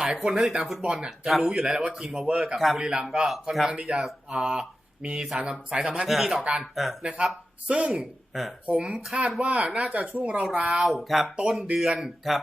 หลายคนถ้าติดตามฟุตบอลน่ะจะครับรู้อยู่แล้วแหละว่า King Power กับครับบุรีรัมย์ก็ค่อนครับข้างที่จะอ่ามีสายสัมสายสัมพันธ์ที่อ่าดีต่อกันอ่านะครับ ซึ่งอ่าผมคาดว่าน่าจะช่วงราวครับๆต้นเดือนครับ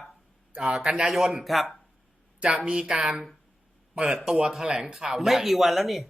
อ่ากันยายนครับจะมีการเปิดตัวแถลงข่าวใหไม่ญ่กี่วันแล้วนี่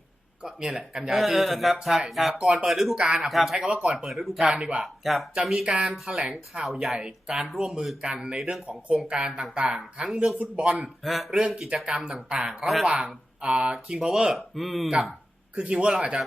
ก็เนี่ยแหละกันยาเออที่เออถึงครับใช่ครับนะครับก่อนเปิดฤดูกาลอะคผรัมบใช้คำว่าก่อนเปิดฤดูกาลดีกว่าครับจะมีการแถลงข่าวใหญ่การร่วมมือกันในเรื่องของโครงการต่างๆ ทั้งเรื่องฟุตบอลฮะเรื่องกิจกรรมต่างๆฮะระหว่างอ่า King Power อืมกับคือ King Power เราอาจจะ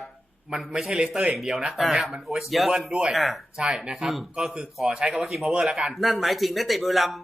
มันไม่ใช่เลสเตอร์อย่างเดียวนะ ตอนเนี้ยอะมันโอเอสเยอะเวิด้วยอ่าใช่นะครับอืมก็คือขอใช้คำว่า King Power แล้วกัน นั่นหมายถึงนักเตะบุรีรัมย์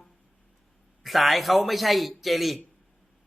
สายเขาไม่ใช่เจลีก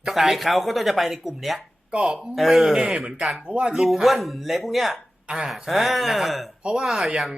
ก็สายเขาก็ต้องจะไปในกลุ่มเนี้ย ก็ไม่เออแน่เหมือนกัน เพราะว่าที่ลูผ่าเว่นอะไรพวกเนี้ย อ่าใช่นะครับอ่าเพราะว่าอย่าง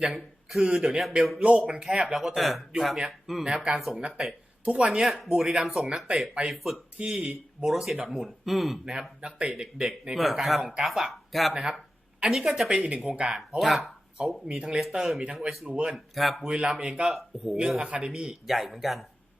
อย่างคือเดี๋ยวนี้เบลโลกมันแคบแล้วก็ตัวอ่ายุคครับเนี้ยอืมนะครับการส่งนักเตะ ทุกวันเนี้ยบุรีรัมย์ส่งนักเตะไปฝึกที่โบโรเซียดอร์ทมุนด์อืมนะครับนักเตะเด็กๆ ในโครงการครับของกราฟอะครับนะครับ อันนี้ก็จะเป็นอีกหนึ่งโครงการ เพราะว่าครับเขามีทั้งเลสเตอร์มีทั้งเวสต์ลูเวนครับบุรีรัมย์เองก็โอ้โหเรื่องอะคาเดมี่ใหญ่เหมือนกัน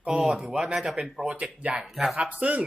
ก็อืมถือว่าน่าจะเป็นโปรเจกต์ใหญ่ครับนะครับ ซึ่ง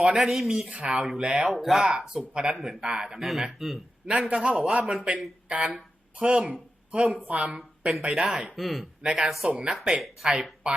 ก่อนหน้านี้มีข่าวอยู่แล้วครับว่าสุพนัทเหมือนตาจำได้ไหมอืมนั่นก็เท่ากับว่ามันเป็นการเพิ่มเพิ่มความเป็นไปได้อืมในการส่งนักเตะไทยไป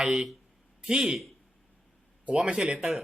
ที่ผมว่าไม่ใช่เลสเตอร์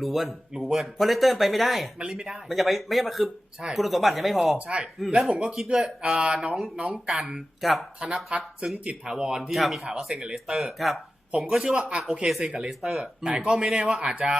ลูเว่นลูเวิร์นเพราะเลสเตอร์ไปไม่ได้ มันเล่นไม่ได้ มันจะไปไม่ใช่มันคือใช่คุณสมบัติยังไม่พอใช่อืมแล้วผมก็คิดด้วยอ่าน้องน้องกันครับธนพัฒน์ซึ้งจิตถาวรที่ครับมีข่าวว่าเซ็นกับเลสเตอร์ครับ ผมก็เชื่อว่าอะโอเคเซ็นกับเลสเตอร์อืมแต่ก็ไม่แน่ว่าอาจจะ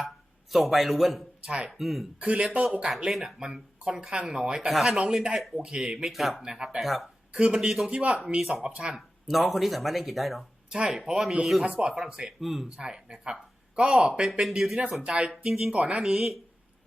ส่งไปลูเว่นใช่ อืม คือเลสเตอร์โอกาสเล่นอะ มันค่อนข้างน้อย แต่ครับถ้าน้องเล่นได้โอเค ไม่ติครัดบนะครับ แต่ครับคือมันดีตรงที่ว่ามี2ออปชันน้องคนนี้สามารถเล่นอังกฤษได้เนาะใช่ เพราะว่ามีลูกครึ่งพาสปอร์ตฝรั่งเศสอืมใช่นะครับ ก็เป็นเป็นดีลที่น่าสนใจจริง ๆ ก่อนหน้านี้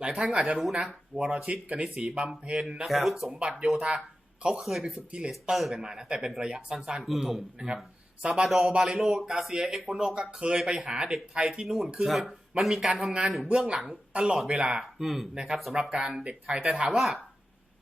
หลายท่านก็อาจจะรู้นะ วรชิตกนิษฐ์ศรีบำเพ็ญนัทวุฒิสมบัติโยธาเขาเคยไปฝึกที่เลสเตอร์กันมานะ แต่เป็นระยะสั้นๆอืก็มถูกนะครับ ซาบาโดบาเลโลกาเซียเอ็กโคโนก็เคยไปหาเด็กไทยที่นู่นคือครับมันมีการทำงานอยู่เบื้องหลังตลอดเวลาอืมนะครับสำหรับการเด็กไทยแต่ถามว่า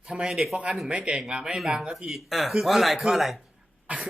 ทำไมเด็กฟอร์คันถึงไม่เก่งล่ะไม่ดังสักทีอ่าเพราะอะไรเพราะอะไร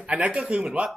อันนั้นก็คือเหมือนว่า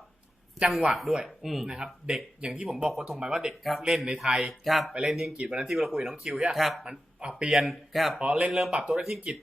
จังหวะด้วยอืมนะครับ เด็กอย่างที่ผมบอกโค้ชทงไปว่าเด็กครับเล่นในไทยครับไปเล่นที่อังกฤษวันนั้นที่เราคุยกับน้องคิวใช่ไหมครับมันเอาเปลี่ยนครับพอเล่นเริ่มปรับตัวได้ที่อังกฤษ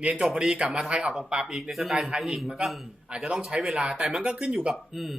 เรียนจบพอดีกลับมาไทยออกต้องปรับอีกในสไตล์ไทยอีกมันก็อืมอาจจะต้องใช้เวลาแต่มันก็ขึ้นอยู่กับอืม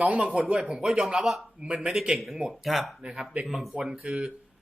น้องบางคนด้วย ผมก็ยอมรับว่ามันไม่ได้เก่งทั้งหมดครับนะครับ เด็กอืมบางคนคือ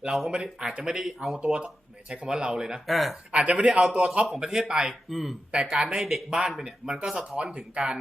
เราก็ไม่ได้อาจจะไม่ได้เอาตัวแหมใช้คำว่าเราเลยนะอ่าอาจจะไม่ได้เอาตัวท็อปของประเทศไป อืมแต่การได้เด็กบ้านไปเนี่ย มันก็สะท้อนถึงการ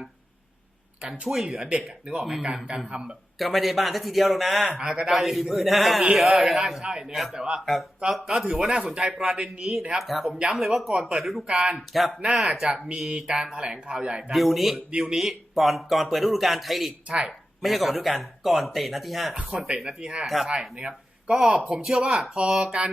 การช่วยเหลือเด็กอะนึกออกไหมอืมการการอืมทำแบบ ก็ไม่ได้บ้านสักทีเดียวหรอกนะอ่าก็ได้มีมือนะก็มีเออก็ได้ใช่นะครับแต่ว่าครับก็ก็ถือว่าน่าสนใจประเด็นนี้นะครับครับผมย้ำเลยว่าก่อนเปิดฤดูกาลครับน่าจะมีการแถลงข่าวใหญ่การดีลนี้ดีลนี้ก่อนก่อนเปิดฤดูกาลไทยลีกใช่ ไม่ใช่ก่อนฤดูกาลก่อนเตะนัดที่ห้าคอนเตะหน้าที่ห้าครับใช่นะครับ ก็ผมเชื่อว่าพอการ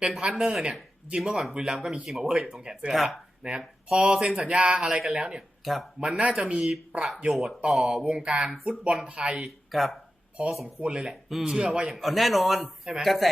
เป็นพาร์ทเนอร์เนี่ยจริงเมื่อก่อนบุรีรัมย์ก็มีคิงบาวเวอร์อยู่ตรงแขนเสื้อครับนะครับพอเซ็นสัญญาอะไรกันแล้วเนี่ย ครับมันน่าจะมีประโยชน์ต่อวงการฟุตบอลไทยครับ พอสมควรเลยแหละมเชื่อว่าอย่างอ๋อแน่นอนใช่ไหมกระแส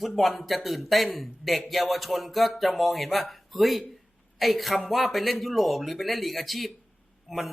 ฟุตบอลจะตื่นเต้น เด็กเยาวชนก็จะมองเห็นว่าเฮ้ยไอ้คำว่าไปเล่นยุโรปหรือไปเล่นลีกอาชีพ มัน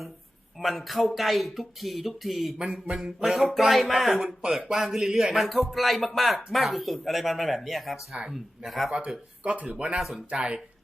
มันเข้าใกล้ทุกทีทุกที มันมันมันเข้าใกล้มากประตูมันเปิดกว้างขึ้นเรื่อยๆมันนะเข้าใกล้มากๆ มากครับสุดๆอะไรมันมาแบบเนี้ยครับใช่อืมนะครับ ก็ถือก็ถือว่าน่าสนใจ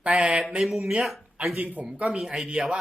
แต่ในมุมเนี้ยเอาจริงๆผมก็มีไอเดียว่า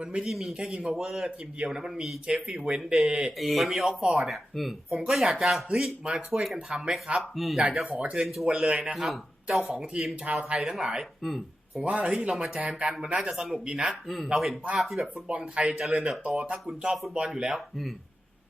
มันไม่ได้มีแค่ King Power ทีมเดียวนะ มันมีเชฟฟี่เวนเดย์อีกมันมีออกฟอร์ดเนี่ยอืมผมก็อยากจะเฮ้ยมาช่วยกันทำไหมครับอืมอยากจะขอเชิญชวนเลยนะครับอืมเจ้าของทีมชาวไทยทั้งหลายอืมผมว่าเฮ้ยเรามาแจมกันมันน่าจะสนุกดีนะอืมเราเห็นภาพที่แบบฟุตบอลไทยเจริญเติบโต ถ้าคุณชอบฟุตบอลอยู่แล้วอืม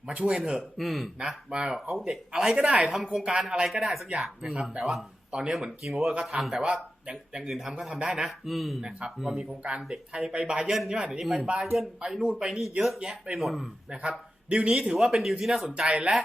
มาช่วยกันเถอะอืมนะมาเอาเด็กอะไรก็ได้ทำโครงการอะไรก็ได้สักอย่างนะครับ แต่ว่า ตอนนี้เหมือน King Power ก็อืมทำแต่ว่าอย่างอย่างอื่นทำก็ทำได้นะอืมนะครับอืว่ามีโครงการเด็กไทยไปบาเยิร์นใช่ไหมเดี๋ยวนี้ไปอืมบาเยิร์นไปนู่นไปนี่เยอะแยะไปหมดอืมนะครับดีลนี้ถือว่าเป็นดีลที่น่าสนใจและ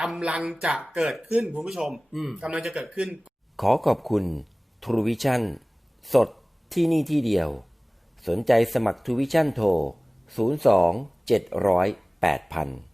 กำลังจะเกิดขึ้นคุณผู้ชมอืมกำลังจะเกิดขึ้น ขอขอบคุณ True Vision สดที่นี่ที่เดียว สนใจสมัคร True Vision โทร 02 700 8000